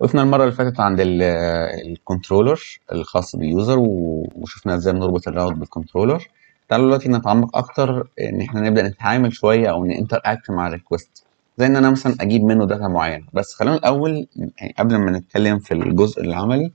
وقفنا المرة اللي فاتت عند ال controller الخاص بال user وشفنا إزاي نربط ال route بال controller تعالوا دلوقتي نتعمق أكتر إن إحنا نبدأ نتعامل شوية أو ن interact مع ال request زي إن أنا مثلا أجيب منه data معينة. بس خلينا الأول يعني قبل ما نتكلم في الجزء العملي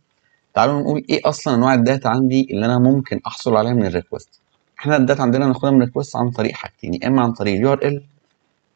تعالوا نقول إيه أصلا أنواع ال data عندي اللي أنا ممكن أحصل عليها من ال request إحنا ال data عندنا ناخدها من ال request عن طريق حاجتين يا إما عن طريق ال URL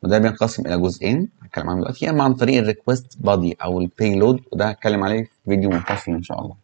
وده بينقسم إلى جزئين هتكلم عنه دلوقتي يا إما عن طريق ال request body أو ال payload وده هتكلم عليه في فيديو منفصل إن شاء الله.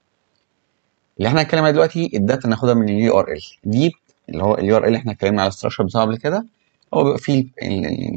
اللي إحنا هنتكلم عليه دلوقتي ال data ناخدها من ال URL دي اللي هو ال URL اللي إحنا اتكلمنا على ال structure بتاعه قبل كده هو بيبقى فيه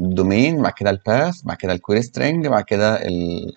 ال domain بعد كده ال path بعد كده ال query string بعد كده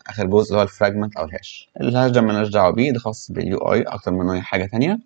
آخر جزء اللي هو ال fragment أو ال hash ال hash ده مالناش دعوة بيه ده خاص بال UI أكتر من أي حاجة تانية.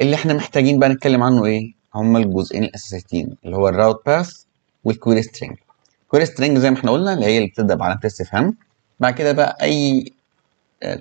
اللي إحنا محتاجين بقى نتكلم عنه إيه؟ هما الجزئين الاساسيين اللي هو ال route path وال query string. ال query string زي ما إحنا قلنا اللي هي اللي بتبدأ بعلامة استفهام بعد كده بقى أي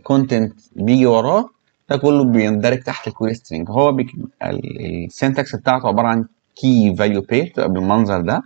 content بيجي وراه ده كله بيندرج تحت ال query string. هو ال syntax بتاعته عبارة عن key value pair بتبقى بالمنظر ده.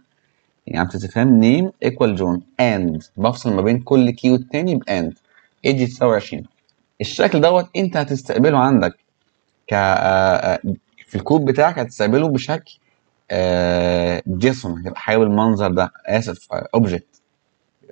يعني علامة استفهام name equal John and بفصل ما بين كل key والتاني ب and age 29 الشكل دوت انت هتستقبله عندك ك آه، في الكود بتاعك هتستقبله بشكل JSON هتبقى حاجة بالمنظر ده آسف object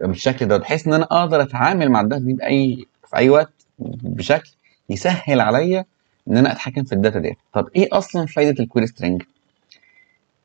بالشكل ده بحيث إن أنا أقدر أتعامل مع ال data دي باي في أي وقت بشكل يسهل عليا إن أنا أتحكم في ال data ديت. طب إيه أصلا فايدة ال query string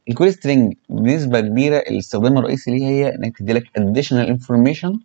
ال query string بنسبة كبيرة الاستخدام الرئيسي ليه هي إنك تدي لك additional information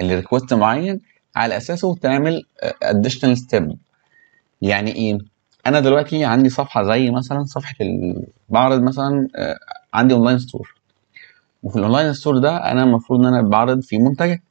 ل request معين على أساسه تعمل آه، additional step. يعني إيه؟ أنا دلوقتي عندي صفحة زي مثلا صفحة ال- بعرض مثلا آه، عندي online store وفي ال online store ده أنا المفروض إن أنا بعرض فيه منتجات.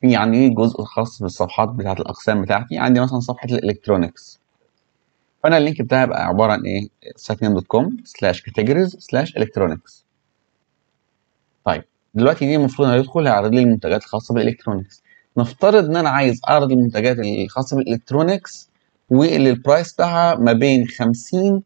في عندي جزء خاص بالصفحات بتاعة الأقسام بتاعتي. عندي مثلا صفحة ال electronics فأنا ال link بتاعي هيبقى عبارة عن إيه؟ sitename.com slash categories slash electronics. طيب دلوقتي دي المفروض هيدخل هيعرض لي المنتجات الخاصة بال electronics نفترض إن أنا عايز أعرض المنتجات الخاصة بال electronics واللي ال price بتاعها ما بين 50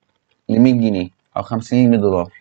ل 100 جنيه أو 50 ل 100 دولار.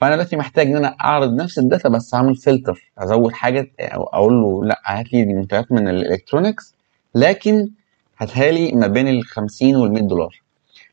فأنا دلوقتي محتاج إن أنا أعرض نفس ال data بس اعمل فلتر أزود حاجة أقول له لأ هات لي منتجات من ال electronics لكن هاتها لي ما بين ال 50 وال 100 دولار.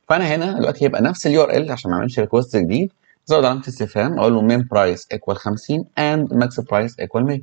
فأنا هنا دلوقتي هيبقى نفس ال URL عشان ما أعملش request جديد زود علامه استفهام أقول له min price equal 50 and max price equal 100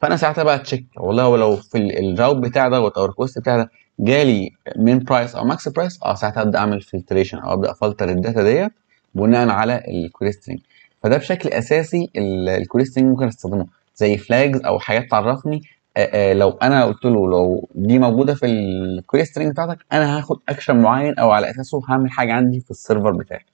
فأنا ساعتها بقى check والله هو لو في ال- route بتاع دوت أو ال request بتاع ده جالي min price أو max price آه ساعتها أبدأ أعمل filtration أو أبدأ أفلتر ال data ديت بناء على ال query string فده بشكل أساسي ال query string ممكن أستخدمه زي flags أو حاجات تعرفني آه، آه، لو أنا قلت له لو دي موجودة في ال query string بتاعتك أنا هاخد اكشن معين أو على أساسه هعمل حاجة عندي في ال server بتاعي.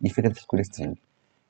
دي فكرة ال query string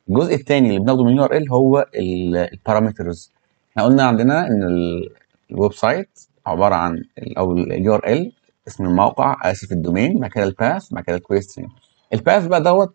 الجزء الثاني اللي بناخده من ال URL هو ال parameters إحنا قلنا عندنا إن ال- website عبارة عن أو ال URL اسم الموقع آسف الدومين كده الباث كده الكويري سترينج الباث بقى دوت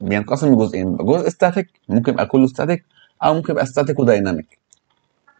بينقسم لجزئين جزء static ممكن يبقى كله static أو ممكن يبقى static و dynamic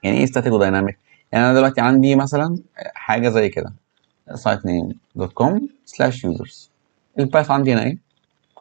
يعني إيه static و dynamic يعني أنا دلوقتي عندي مثلا حاجة زي كده site name dot com slash users ال path عندي هنا إيه؟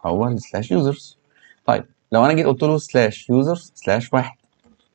هو ال slash users طيب لو أنا جيت قلت له slash users slash واحد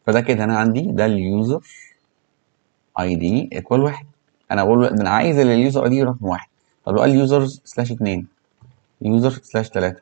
فده كده أنا عندي ده ال user ID equal واحد. أنا بقول له أنا عايز ال user دي رقم واحد. طب لو قال users slash اتنين user slash تلاتة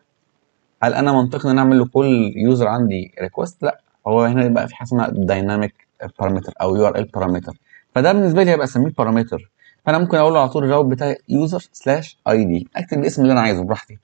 هل أنا منطقي إن أنا اعمل لكل يوزر عندي request لا. هو هنا يبقى في حاجة اسمها dynamic parameter أو URL parameter فده بالنسبة لي هيبقى أسميه parameter فأنا ممكن أقول له على طول ال route بتاعي user slash ID أكتب الاسم اللي أنا عايزه براحتي.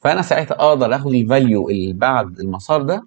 فأنا ساعتها أقدر آخد ال value اللي بعد المسار ده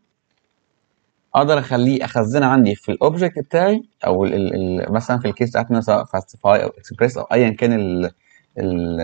أقدر أخليه أخزنه عندي في ال object بتاعي أو ال ال ال مثلا في ال case بتاعتنا سواء Fastify أو اكسبريس أو ايا كان ال ال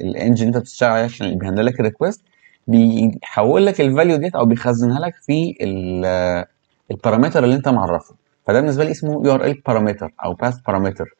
engine أنت بتشتغل عليه عشان بيهندل لك ال request بيحول لك ال value ديت أو بيخزنها لك في ال- parameter اللي أنت معرفه. فده بالنسبة لي اسمه URL parameter أو path parameter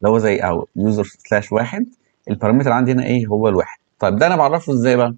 اللي هو زي أو user slash واحد. ال parameter عندي هنا إيه؟ هو الواحد. طيب ده أنا بعرفه إزاي بقى؟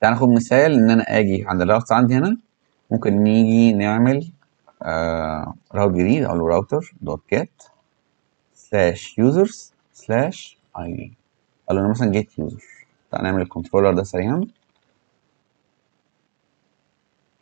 تعال ناخد مثال إن أنا آجي عند الراوتر عندي هنا. ممكن نيجي نعمل آه route جديد أقول له router dot get slash users slash ID أقول له مثلا get user تعال نعمل ال controller ده سريعا.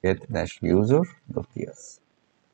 get dash user dot ts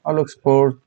أقول له export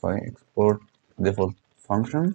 sorry export default function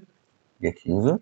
get user.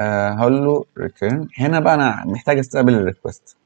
آه هقول له return. هنا بقى أنا محتاج أستقبل ال request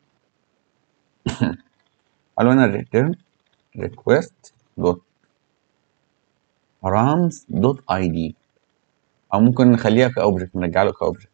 قال له هنا return request dot params dot id أو ممكن نخليها ك object نرجع له ك object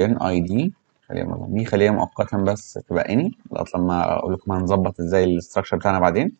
return id خليها مثلا دي خليها مؤقتا بس تبقى any لغاية لما أقول لكم هنظبط إزاي ال structure بتاعنا بعدين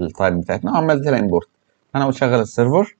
ال type بتاعتنا. عملت لها import أنا قلت شغل ال server.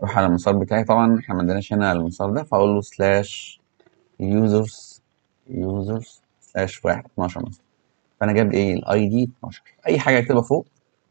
أروح على المسار بتاعي. طبعا إحنا ما عندناش هنا المسار ده فاقول له slash users users slash واحد 12 مثلا. فأنا جاب إيه؟ ال ID 12 أي حاجة اكتبها فوق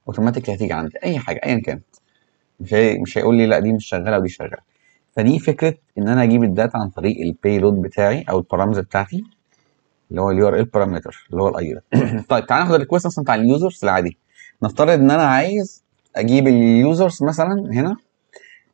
automatically هتيجي عندي أي حاجة ايا كانت مش هي مش هيقول لي لا دي مش شغالة ودي شغالة. فدي فكرة إن أنا أجيب ال data عن طريق ال payload بتاعي أو ال parameter بتاعتي اللي هو ال URL parameter اللي هو ال ID طيب تعالى ناخد ال request مثلا بتاع ال users العادي. نفترض إن أنا عايز أجيب ال users مثلا هنا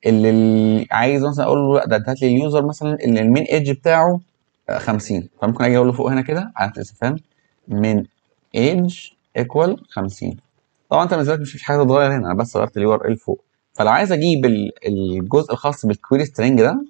اللي ال- عايز مثلا أقول له لا ده هات لي ال user مثلا اللي ال min age بتاعه آه، 50 فممكن أجي أقول له فوق هنا كده علامه الاستفهام min age equal 50 طبعا أنت بالنسبة لك مش في حاجة تتغير هنا أنا بس غيرت ال URL فوق. فلو عايز أجيب ال- الجزء الخاص بال query string ده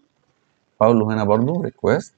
فاقول له هنا برضو request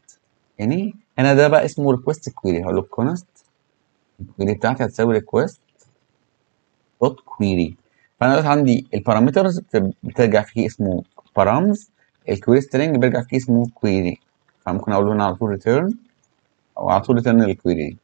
يعني هنا ده بقى اسمه request query هقول له const ال query بتاعتي هتساوي request dot query فأنا دلوقتي عندي ال parameters بترجع في key اسمه params ال query string بيرجع في key اسمه query فممكن أقول له هنا على طول return أو على طول return ال query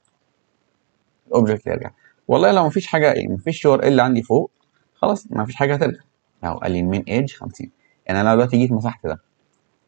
ال object يرجع والله لو مفيش حاجة يعني مفيش URL عندي فوق خلاص مفيش حاجة هترجع. أهو ال min age 50 يعني أنا دلوقتي جيت مسحت ده.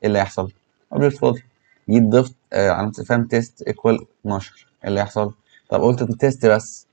إيه اللي هيحصل؟ object فاضي. جيت ضفت آه علامه استفهام test equal 12 إيه اللي هيحصل؟ طب قلت test بس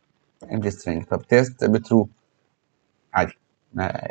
empty string. طب test ب true عادي.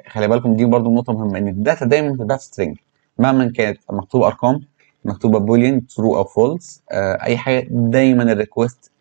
خلي بالكم دي برضو نقطة مهمة إن ال data دايما بتتبعت string مهما كانت مكتوبه أرقام مكتوبة boolean true أو false أي حاجة دايما ال request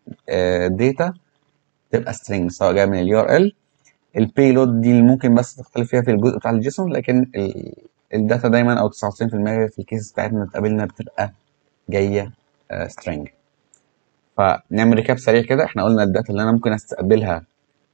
data تبقى string سواء جاية من ال URL ال payload دي اللي ممكن بس تختلف فيها في الجزء بتاع ال JSON لكن ال- ال data دايما أو 99% في ال cases بتاعتنا اللي بتقابلنا بتبقى جاية string فنعمل recap سريع كده. إحنا قلنا ال data اللي أنا ممكن أستقبلها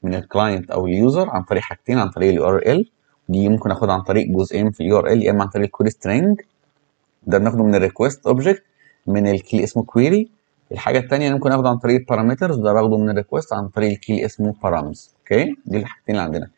من ال client أو ال user عن طريق حاجتين عن طريق ال URL دي ممكن آخدها عن طريق جزئين في ال URL يا إما عن طريق ال query string ده بناخده من ال request object من ال key اسمه query الحاجة الثانية اللي ممكن آخده عن طريق ال parameters ده باخده من ال request عن طريق ال key اسمه params okay دي الحاجتين اللي عندنا.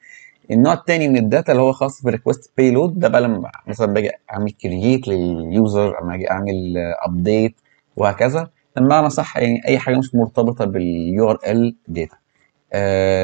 النوع الثاني من ال data اللي هو خاص بال request payload ده بقى لما مثلا باجي أعمل create لل user أما أجي أعمل update وهكذا بمعنى صح يعني أي حاجة مش مرتبطة بال URL data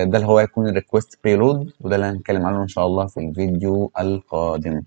ده اللي هو هيكون ال request payload وده اللي هنتكلم عنه إن شاء الله في الفيديو القادم.